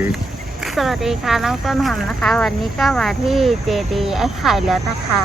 ดีสวัสดีค่ะน้องต้นหอมนะคะ วันนี้ก็มาที่เจดีไอ้ไข่แล้วนะคะ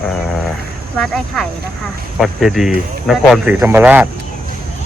เอ่อวัดไอ้ไข่นะคะวัดเจดีย์นครศรีธรรมราช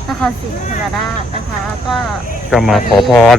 นครศรีธรรมราชนะคะแล้วก็จะมาขอพร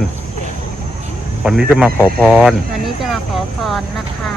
วันนี้จะมาขอพร วันนี้จะมาขอพรนะคะ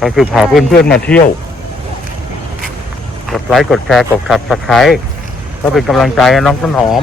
ก็คือพาเพื่อนๆมาเที่ยว กดไลค์กดแชร์กดขับสไครต์ก็เป็นกำลังใจให้น้องต้นหอม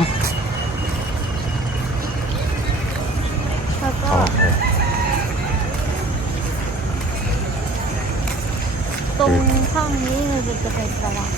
ตรงช่องนี้มันจะเป็นสลับ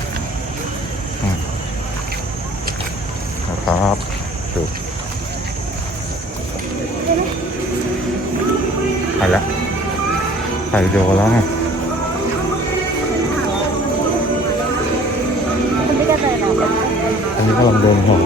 นะครับดูไปละใส่วิดีโอแล้วไงอกอันนี้ก็ลองเดินหอ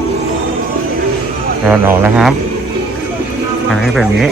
เดินออกแล้วครับอันนี้เป็นอย่างนี้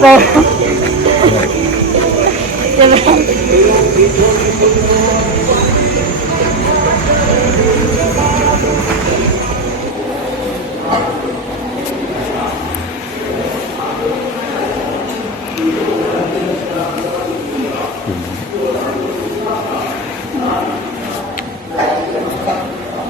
โบจะเป็น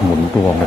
หมุนตัวม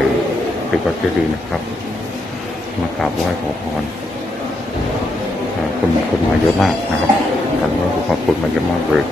ดีย์ไทยติดวัดเจดีย์นะครับ มากราบไหว้ขอพรคนคนมาเยอะมากนะครับตอนนี้ก็คือคนมาเยอะมากเลย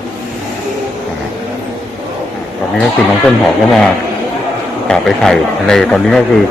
ตอนนี้ก็คือน้องต้นหอมก็มากราบไปไข่ในตอนนี้ก็คือ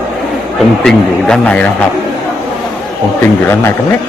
องค์จริงอยู่ด้านในนะครับองค์จริงอยู่ด้านในตรงนี้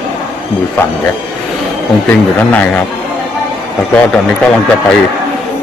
มือสั่นแกองค์จริงอยู่ด้านในครับ แล้วก็ตอนนี้ก็กำลังจะไป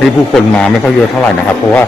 นี่ผู้คนมาไม่ค่อยเยอะเท่าไหร่นะครับ เพราะว่า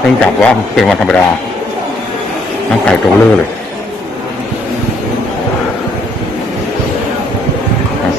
เนื่องจากว่าเป็นวันธรรมดา น้ำไก่ตัวเลอะเลย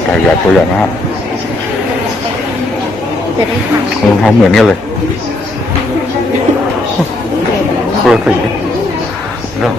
ไก่ใหญ่ตัวใหญ่มากจะได้ขายรองเท้าเหมือนกันเลยคนละสีแล้ว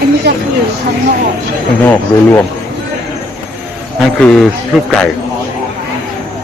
อันนี้จะคือข้างนอกข้างนอกโดยรวม นั่นคือรูปไก่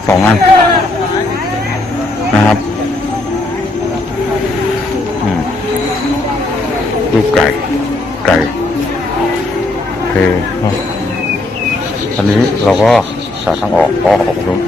สองอันนะครับอืมรูปไก่ ไก่โอเคอันนี้เราก็สาทางออกออกออกตรง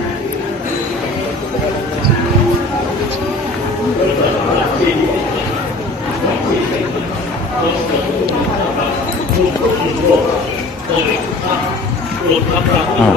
อ่า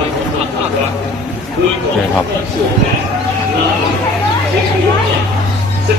เนี่ยครับ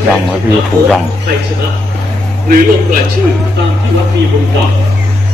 ดังไหมพี่ถูดังไทยชนะหรือลงรายชื่อตามที่วัดมีบนความ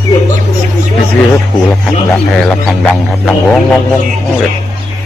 ตรวจวัดอุณหภูมิพี่พี่ก็ถูระฆังดังเออระฆังดังครับดังว้องว้องว้องว้องเลย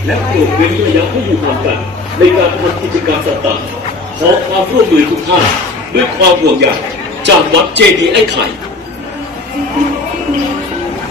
และตรวจเว้นระยะให้อยู่ห่างกันในการทำกิจกรรมต่างๆขอความร่วมมือทุกท่านด้วยความห่วงใยจากวัดเจดีย์ไอ้ไข่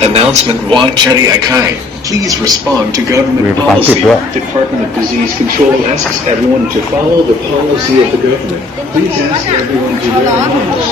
Announcement Wat Chari Akai. Please respond to government We've got policy. it, yeah. Department of Disease Control asks everyone to follow the policy of the government. Please ask everyone to wear a mask.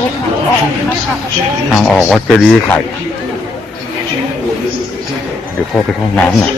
ทางออกวัดเจดีย์ไข่ เดี๋ยวพ่อไปเข้าห้องน้ำหน่อย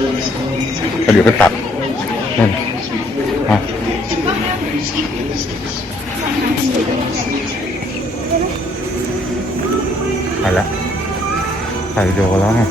แล้วเดี๋ยวไปตัดนั่นฮะไปล ะใส่วิดีโอแล้วไง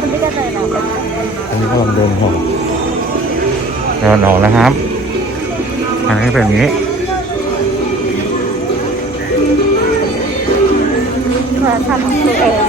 มันไม่ได้เลยหรอกอันนี้ก็ลองเดินห่อเดินออกแล้วครับอันนี้เป็นอย่างนี้เพื่อทำของตัวเอง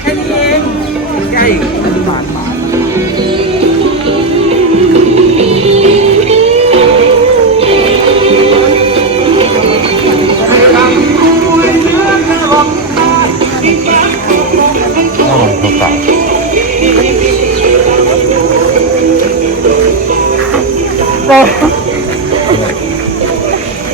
แค่นี้เองใช่บ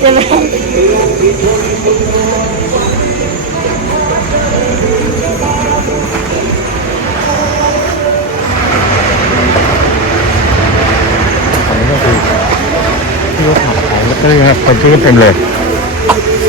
ใช่ไหมอันนี้ก็คือที่รถขับขายลอตเตอรี่ครับคนซื้อเต็มเลย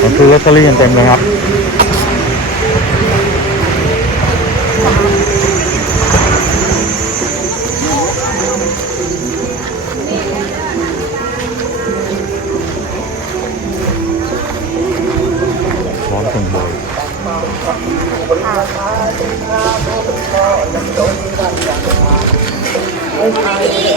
คนซื้อลอตเตอรี่กันเต็มเลยครับ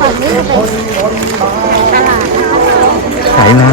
ฝั่งนี้จะเป็นตลาดนะคะขายน้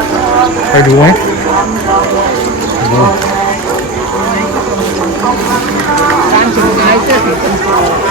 ำไปดูไหมดูร้านสุดท้ายเสื้อสีชมพู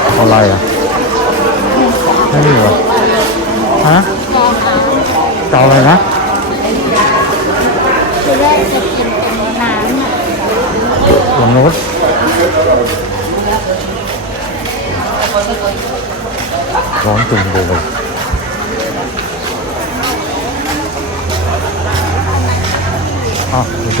อะโอเค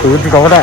ซื้อที่เขาก็ได้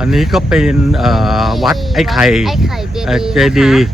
อันนี้ก็เป็นเอ่อวัดไอ้ไข่ไอ้ไข่เจเอ่อดีเจดีย์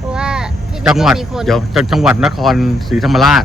เพราะว่าที่นี่จังหวัด ก็มีคนเดี๋ยวจังจังหวัดนครศรีธรรมราช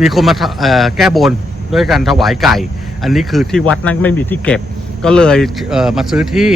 มีคนมาทะเอ่อแก้บนด้วยการถวายไก่ อันนี้คือที่วัดนั้นไม่มีที่เก็บ ก็เลยเอ่อมาซื้อที่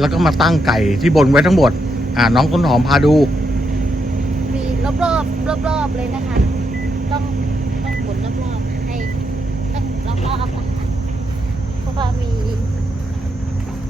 แล้วก็มาตั้งไก่ที่บนไว้ทั้งหมด อ่าน้องต้นหอมพาดู มีรอบรอบรอบรอบๆเลยนะคะ ต้องต้องหมุนรอบรอบๆให้ต้องรอบรอบๆนะคะ เพราะว่ามี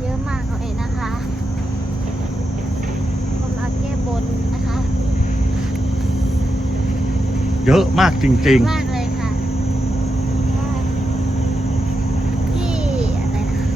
เยอะมากเลยนะคะคนมาแก้บนนะคะ เยอะมากจริง มากเลยค่ะ ที่อะไรนะ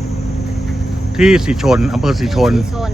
ๆ ที่สีชนอำเภอสีชน สีชน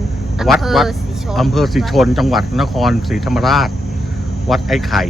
วัดอำเภอวัดสีชน อำเภอสีชนจังหวัดนครศรีธรรมราช วัดไอ้ไข่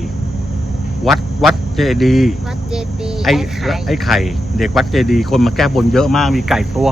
วัดวัดเจดีย์วัดเจดีย์ไอ้ไอ้ไข่ไอ้ไข่ เด็กวัดเจดีย์คนมาแก้บนเยอะมากมีไก่ตัว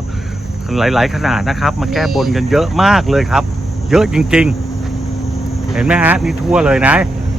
หลาย ๆ ขนาดนะครับ มาแก้บนกันเยอะมากเลยครับ เยอะจริง ๆ เห็นไหมฮะนี่ทั่วเลยนะ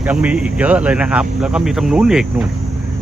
ยังมีอีกเยอะเลยนะครับ แล้วก็มีตรงนู้นอีกนู่น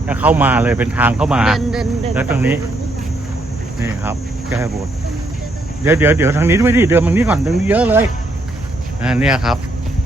นะเข้ามาเลยเป็นทางเข้ามา เดินเดินเดินแล้วตรงนี้ นี่ครับ แก้บนเดี๋ยวเดี๋ยวเดี๋ยวทางนี้ด้วยดิเดินทางนี้ก่อนตรงนี้เยอะเลยอ่าเนี่ยครับ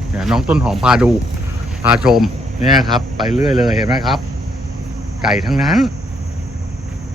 เดี๋ยวน้องต้นหอมพาดู พาชม เนี่ยครับ ไปเรื่อยเลยเห็นไหมครับ ไก่ทั้งนั้น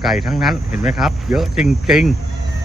ไก่ทั้งนั้นเห็นไหมครับ เยอะจริง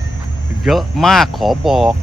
ๆ เยอะมากขอบอก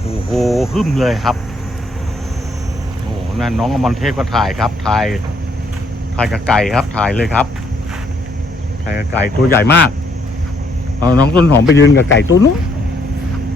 โอ้โหหึ่มเลยครับโอ้โหนั่นน้องอมรเทพก็ถ่ายครับถ่ายถ่ายกับไก่ครับถ่ายเลยครับถ่ายกับไก่ตัวใหญ่มากเอาน้องต้นหอมไปยืนกับไก่ตัวนู้น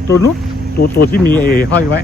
ตัวนู้นตัวตัวที่มีเอห้อยไว้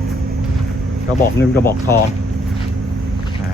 กระบอกเงินกระบอกทองอา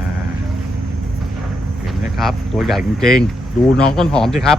เห็นไหม ครับ ตัวใหญ่จริงๆ ดูน้องต้นหอมสิครับ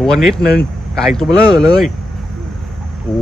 ตัวนิดนึง ไก่ตัวเบลอเลย โอ้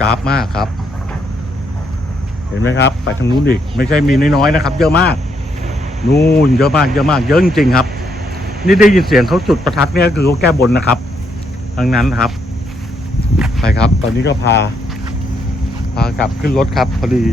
จ้าบมากครับ เห็นไหมครับ ไปทางนู้นดิไม่ใช่มีน้อยๆนะครับ เยอะมาก นู่นเยอะมากเยอะมากเยอะจริงๆครับ นี่ได้ยินเสียงเขาจุดประทัดเนี่ยคือเขาแก้บนนะครับทั้งนั้นครับไปครับ ตอนนี้ก็พา พากลับขึ้นรถครับพอดี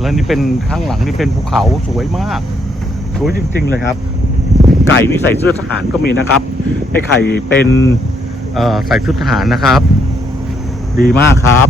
แล้วนี่เป็นข้างหลังนี่เป็นภูเขาสวยมาก สวยจริง ๆ เลยครับ ไก่นี่ใส่เสื้อทหารก็มีนะครับ ไอ้ไข่เป็นเอ่อใส่ชุดทหารนะครับ ดีมากครับ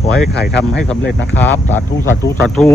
ขอให้ไข่ทำให้สำเร็จนะครับ สาธุสาธุสาธุ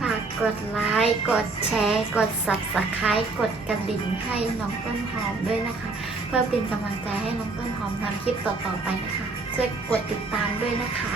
ฝากกดไลค์กดแชร์ กด subscribe กดกระดิ่งให้น้องต้นหอมด้วยนะคะ เพื่อเป็นกำลังใจให้น้องต้นหอมทำคลิปต่อๆไปนะคะช่วยกดติดตามด้วยนะคะ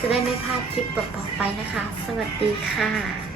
จะได้ไม่พลาดคลิปต่อๆไปนะคะ สวัสดีค่ะ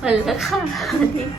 หมดแล้วค่ะ